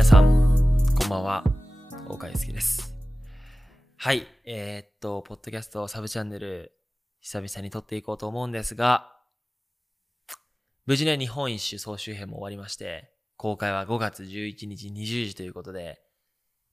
皆さん、こんばんは。岡祐介です。はい。えー、っと、ポッドキャストサブチャンネル、久々に撮っていこうと思うんですが、無事ね、日本一周総集編も終わりまして、公開は5月11日20時ということで、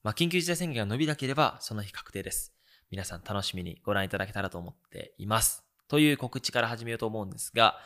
まあ、緊急事態宣言が伸びなければ、その日確定です。皆さん楽しみにご覧いただけたらと思っています。という告知から始めようと思うんですが、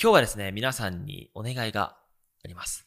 今日はですね、皆さんにお願いがあります。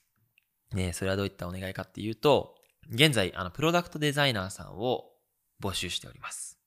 ねそれはどういったお願いかっていうと、現在、あの、プロダクトデザイナーさんを募集しております。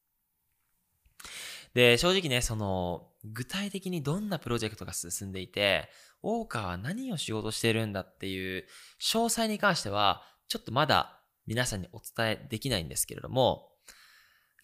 で、正直ね、その、具体的にどんなプロジェクトが進んでいて、大川は何を仕事してるんだっていう詳細に関しては、ちょっとまだ皆さんにお伝えできないんですけれども、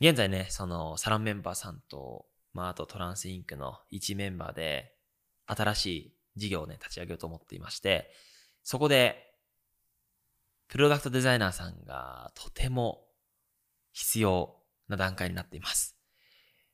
現在ね、そのサロンメンバーさんと、まあ、あとトランスインクの1メンバーで、新しい事業をね、立ち上げようと思っていまして、そこで、プロダクトデザイナーさんがとても必要な段階になっています。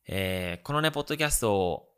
えー、このね、ポッドキャストを、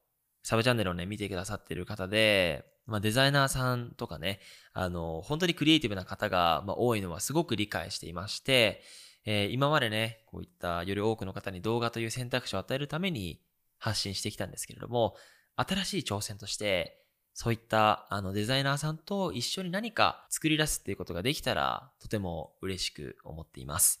サブチャンネルをね、見てくださっている方で、まあ、デザイナーさんとかね、あの、本当にクリエイティブな方が、まあ、多いのはすごく理解していまして、えー、今までね、こういったより多くの方に動画という選択肢を与えるために発信してきたんですけれども、新しい挑戦として、そういったあのデザイナーさんと一緒に何か作り出すっていうことができたら、とても嬉しく思っています。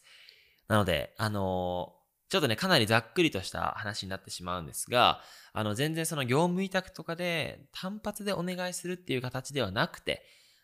なので、あのちょっとね、かなりざっくりとした話になってしまうんですが、あの、全然その業務委託とかで単発でお願いするっていう形ではなくて、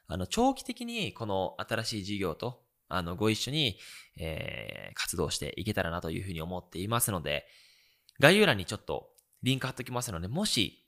あの、長期的にこの新しい事業と、あの、ご一緒に、えー、活動していけたらなというふうに思っていますので、概要欄にちょっとリンク貼っておきますので、もし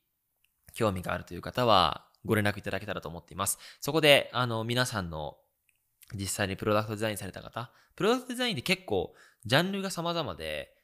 興味があるという方はご連絡いただけたらと思っています。そこで、あの、皆さんの実際にプロダクトデザインされた方、プロダクトデザインって結構ジャンルが様々で、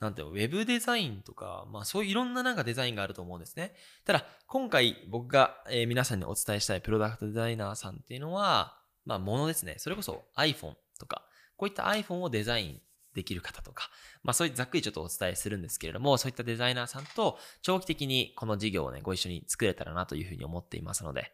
なんていうの、ウェブデザインとか、まあそういういろんななんかデザインがあると思うんですね。ただ、今回僕が、えー、皆さんにお伝えしたいプロダクトデザイナーさんっていうのは、まあものですね。それこそ iPhone とか、こういった iPhone をデザインできる方とか、まあそういうざっくりちょっとお伝えするんですけれども、そういったデザイナーさんと長期的にこの事業をね、ご一緒に作れたらなというふうに思っていますので、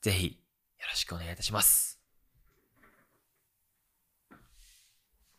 ぜひよろしくお願いいたします。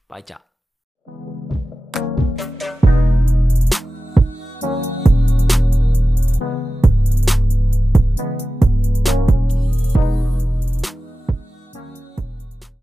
バイチャー。